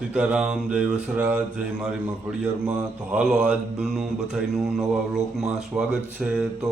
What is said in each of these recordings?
સીતારામ, જય વસરાજ, જય મારી માં ખોડિયારમાં તો હાલો, આજનું બધાનું નવા વ્લોગમાં સ્વાગત છે. તો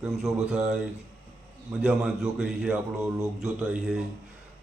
કેમ છો બધાય? મજામાં જ જો કહી છે આપણો લોક જોતા છે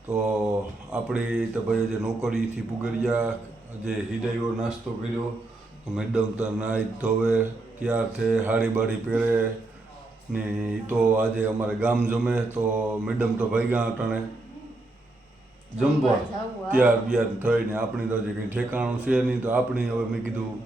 તો આપણે તો ભાઈ જે નોકરીથી પુગર્યા, આજે હિડાયો નાસ્તો કર્યો. તો મેડમ તો નાઈ ધોવે ત્યાર થે હાડી બાડી પહેરે. ને તો આજે અમારે ગામ જમે, તો મેડમ તો ભાઈ ગયા અટાણે. જમવા. ત્યાર બિયાર થઈને આપણી તો જે કંઈ ઠેકાણું છે નહીં તો આપણી હવે મેં કીધું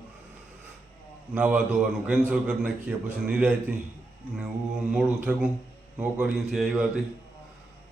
નાવા ધોવાનું કેન્સલ કરી નાખીએ પછી નિરાયતી ને હું મોડું થયું નોકરીથી આવ્યા હતી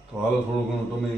તો હાલો થોડું ઘણું તમે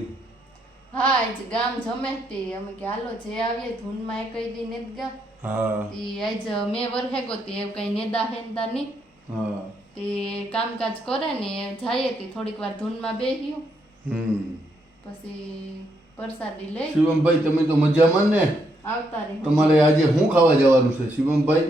હા આજ ગામ જમે તે. અમે કે હાલો જે આવીએ ધૂનમાં એ કઈ દી નેત ગા. હા. આજ મેં વરહે ગોતી એ કઈ નેદા હેંદા ની હા. તે કામકાજ કરે ને જાય તે થોડીક વાર ધૂનમાં બેહ્યું. હમ. પછી પ્રસાદી લઈ શિવમભાઈ તમે તો મજામાં ને? આવતા રહી. તમારે આજે શું ખાવા જવાનું છે શિવમભાઈ?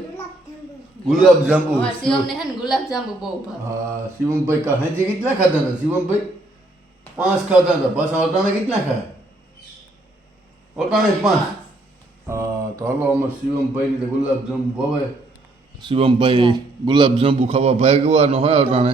ગુલાબ જાંબુ. શિવમને હે ને ગુલાબ જાંબુ બહુ ભાવે. હા શિવમભાઈ કા હાજી કેટલા ખાધા હતા શિવમભાઈ? પાંચ ખાધા હતા પાછા અટાણે કેટલા ખાયા? અટાણે પાંચ. હા તો હાલો અમારે શિવમભાઈ ને ગુલાબ જાંબુ ભાવે. શિવમભાઈ ગુલાબ જાંબુ ખાવા ભાગવાનો હોય અટાણે.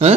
હે?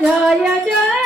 Jaya Jaya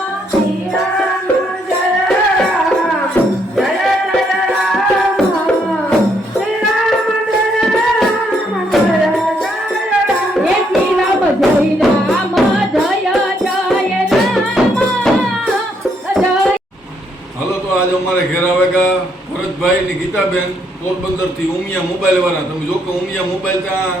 ભરતભાઈ ને ગીતાબેન પોરબંદરથી ઉમિયા મોબાઈલ વાળા. તમે જો કે ઉમિયા મોબાઈલ ત્યાં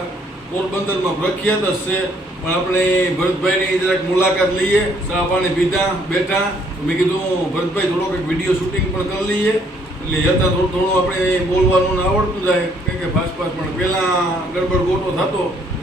પોરબંદરમાં પ્રખ્યાત જ છે. પણ આપણે ભરતભાઈની જરાક મુલાકાત લઈએ. ચા પાણી પીધા, બેઠા. મેં કીધું, ભરતભાઈ થોડોક એક વીડિયો શૂટિંગ પણ કરી લઈએ. એટલે હતા થોડું થોડું આપણે બોલવાનું આવડતું જાય. કારણ કે ફાસ્ટ ફાસ્ટ પણ પહેલાં ગડબડ ગોટો થતો.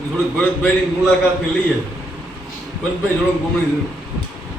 થોડીક ભરતભાઈની મુલાકાત ને લઈએ. ભરતભાઈ થોડોક ગમણી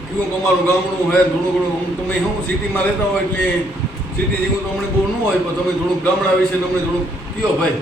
કયું અમારું ગામડું હોય થોડું ઘણું. હું તમે શું સિટીમાં રહેતા હોય એટલે સિટી જેવું તો હમણાં બહુ ન હોય પણ તમે થોડુંક ગામડા વિશે તમને થોડુંક કયો ભાઈ.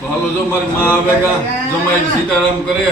તો હાલો જો મારી માં આવે કા જમાઈ સીતારામ. કરે.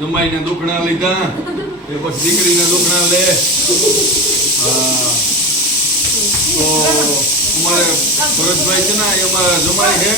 જમાઈને દુખણા લીધા એ પછી દીકરીને દુખણા લે. હા. તો અમારે ભરતભાઈ છે ને એ અમારા જમાઈ છે.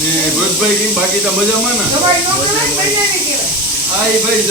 ને ભરતભાઈ કેમ બાકી તો મજામાં ને? હા એ ભાઈ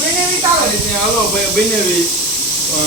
બેનેવી રીતે હાલો ભાઈ બેનેવી અ,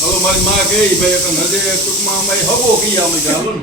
હાલો મારી માં કહી ભાઈ એક નજે ટૂંકમાં અમે હગો કહીએ અમે હાલો ને.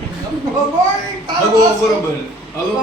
હગો બરોબર હાલો.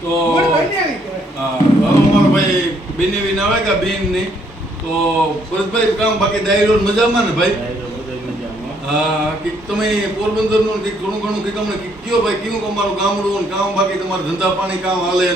તો હા હાલો મારો ભાઈ બેનેવી ના આવે કે બેનની. તો ભરતભાઈ કામ બાકી ડાયરો મજામાં ને ભાઈ? મજામાં. હા કે તમે પોરબંદરનું ઘણું ઘણું કે તમને કયો ભાઈ કેવું તમારું ગામડું કામ બાકી તમારા ધંધા પાણી કામ હાલે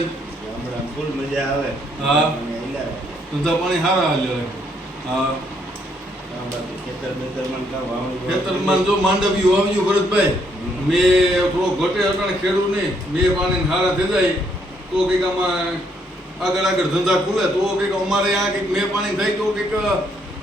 ફૂલ મજા આવે. હા. હિલાવે. ધંધા પાણી સારા હાલે હા. ખેતરમાં જો માંડવ્યું આવ્યું ભરતભાઈ. મેં થોડો ઘટે અટાણે ખેડૂત નહીં મેં પાણી હારા થઈ જાય. તો કંઈક આમાં આગળ આગળ ધંધા ખુલે. તો કંઈક અમારે આ કંઈક મેં પાણી થાય તો કંઈક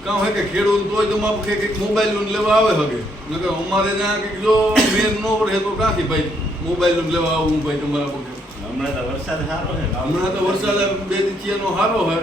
કામ હોય કે ખેડૂત તોય તો માપ કે કંઈક મોબાઈલ લોન લેવા આવે હગે. નકર અમારે ત્યાં કંઈક જો મેન ન રહે તો ક્યાંથી ભાઈ મોબાઈલ લોન લેવા આવું ભાઈ તમારા પગે હમણાં તો વરસાદ સારો છે. હમણાં તો વરસાદ બે દિથિયાનો સારો હોય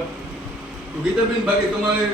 તો ગીતાબેન બાકી તમારે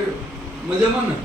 મજામાં ને?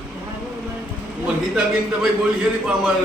અમાર ગીતાબેન તો ભાઈ બોલી ખરી પણ અમારે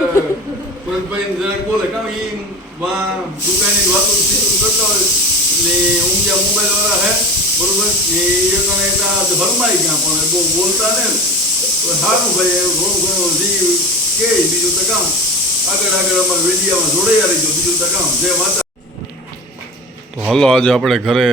ભરતભાઈ જરાક બોલે. કામ એ વા દુકાનની વાતો કરતા હોય? એટલે ઊંઘ્યા મોબાઈલ વાળા હે, બરોબર? એ એ ત્યાં ભરમાઈ ગયા પણ બહુ બોલતા ને સારું ભાઈ ઘણું ઘણું જી કે બીજું તો કામ. આગળ આગળ અમારે વેડિયામાં જોડાયા રહીજો, બીજું તો કામ. જય માતા તો હાલો આજે આપણે ઘરે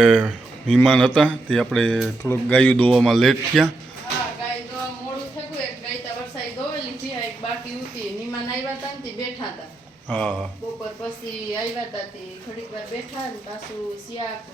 મહેમાન હતા તે આપણે થોડોક ગાયું દોવામાં લેટ થયા. હા ગાય મોડું થયું એક ગાય તો વરસાઈ દોવેલી બાકી ઉતી નીમાન આવ્યા હતા બેઠા હતા. હા. બપોર પછી આવ્યા હતા તે થોડીક વાર બેઠા ને પાછું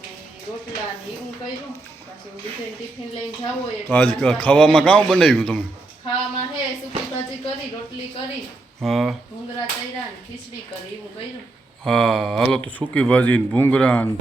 ને રોટલા ને એવું કર્યું. પાછું ટિફિન ટિફિન લઈને જાવ આજ ખાવામાં કામ બનાવ્યું તમે? ખાવામાં હે સૂકી ભાજી કરી રોટલી કરી હા. ભૂંગળા તૈરા ને ખીચડી કરી એવું કર્યું. હા, હાલો તો સૂકી ભાજી આપણી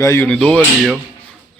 ગાયોની દોવાલીએ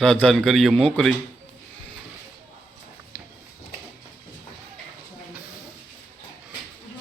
રાધાને કરીએ મોકરી.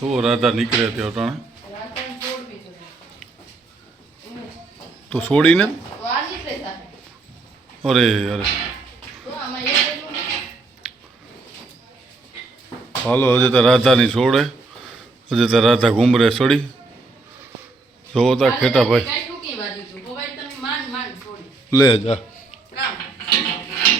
તો રાધા નીકળે તે અટાણે. તો છોડીને? અરે અરે. હાલો, હજે તો રાધાની છોડે. હજે તો રાધા ઘૂમરે સડી જોવો તા ખેટા ભાઈ. લે જા.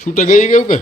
છૂટે ગઈ કેવું કે.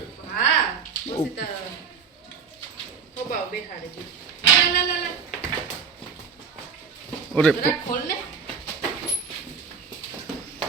અરે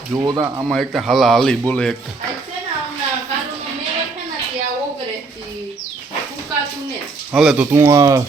જોવો તા આમાં એક હાલા હાલી બોલે એક હાલે તો તું આ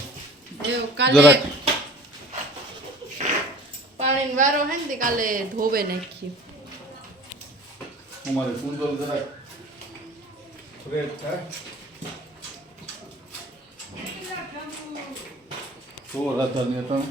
જરાક. પાણીનો વારો હે ને તે કાલે ધોવે નાખ્યું અમારે કુંડલ જરાક ફ્રેશ થાય તો રાધા ને તણ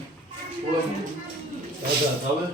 રાધા ચાલે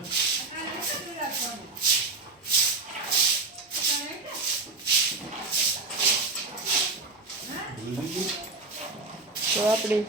તો આપણે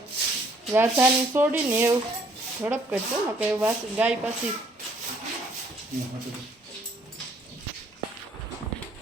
રાધાની છોડીને એવું ઝડપ કરજો ને કે વાસ ગાય પાછી.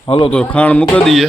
હાલો તો ખાણ મૂકી દઈએ.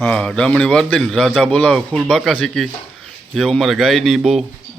હા ડામણી વાર દઈને રાધા બોલાવે ફૂલ બાકા શીખી. જે અમારે ગાયની બહુ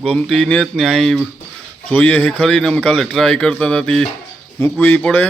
ગમતી ને જ ને અહીં જોઈએ એ ખરીને અમે કાલે ટ્રાય કરતા હતા તે મૂકવી પડે.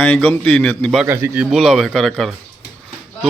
અહીં ગમતી ને જ બાકા શીખી બોલાવે કરે કરે તો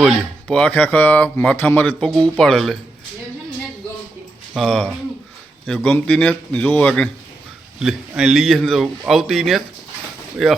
આખે આખા માથા મારે પગું ઉપાડે લે. હા. એ ગમતી ને જોવો આગળ અહીં લઈએ ને તો આવતી ને એ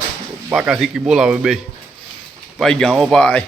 પાકા શીખી બોલાવે બે પાઈ ગયા ઓ પાય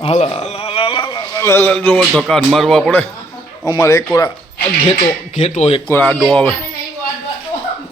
હાલ જોવો તો કાઢ મારવા પડે અમારે એક કોરા ઘેટો ઘેટો એક કોરા આડો આવે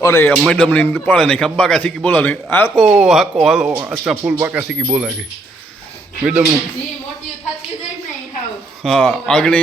અરે મેડમની પાડે નહીં ખા બાકા શીખી બોલાવે હાકો હાકો હાલો અચ્છા ફૂલ બાકા શીખી બોલાવે મેડમ. હા આગળ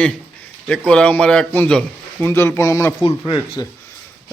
એક કોરા અમારે કુંજલ કુંજલ પણ હમણાં ફૂલ ફ્રેશ છે.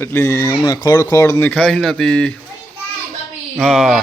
એટલી હમણાં ખડ ખડની ખાઈ નથી. હા.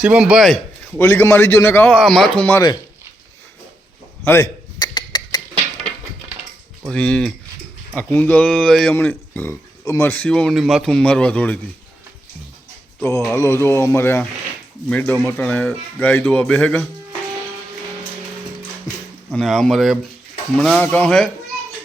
શિવમભાઈ, ઓલી કે જો ને કહો આ માથું મારે. અરે પછી આ કુંજલ એ હમણાં અમારે શિવમની માથું મારવા દોડી હતી. તો હાલો જો અમારે આ મેડમ અટાણે ગાય દોવા બેહેગા. અને અમારે હમણાં કાં હે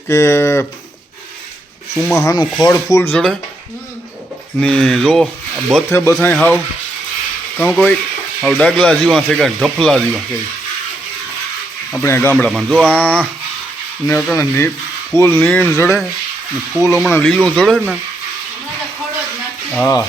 કે સુમાહાનું ખડ ફૂલ જડે ને જો બથે બથાય હાવ, કામ કોઈ હાવ ડાગલા જીવા છે કાંઈ ઢફલા જીવા કે આપણે આ ગામડામાં જો આ ને અટાણે ફૂલ નીણ જડે, ને ફૂલ હમણાં લીલું જડે ને. હા.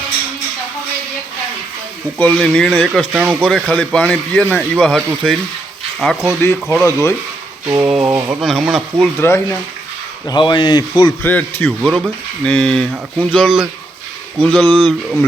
ઉકલની નીણ એક જ ટાણું કરે, ખાલી પાણી પીએ ને એવા હાટું થઈને આખો દી ખોડ જ હોય, તો અટાણે હમણાં ફૂલ ધરાય ને હવે અહીં ફૂલ ફ્રેડ થયું, બરાબર? ને આ કુંજલ કુંજલ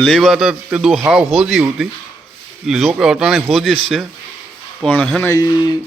લેવા હતા તે દો હાવ હોજી હતી. એટલે જોકે અટાણે હોજી જ છે. પણ હે ને એ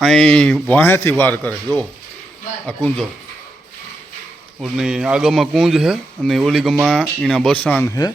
અહીં વાહેથી વાર કરે, જો, આ કુંજલ. ઓની આગળમાં કુંજ છે અને ઓલી ગમાં એના બસાન છે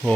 તો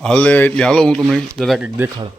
હાલે, એટલે હાલો હું તમને જરા કંઈક દેખાડ.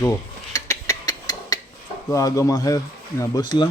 જો. તો આગળમાં હે ત્યાં બસલા.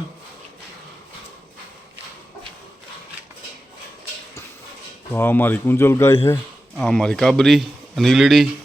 તો આ અમારી કુંજલ ગાય છે આ અમારી કાબરી, નીલડી,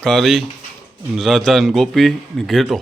કારી રાધા અને ગોપી, ને ઘેટો.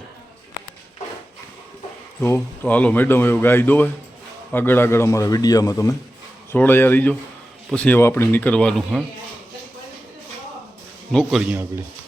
તો તો હાલો મેડમ એવું ગાય દોવે. આગળ આગળ અમારા વિડીયામાં તમે સોડાયા રહીજો. પછી એવું આપણે નીકળવાનું, હા? નોકરીએ આગળ.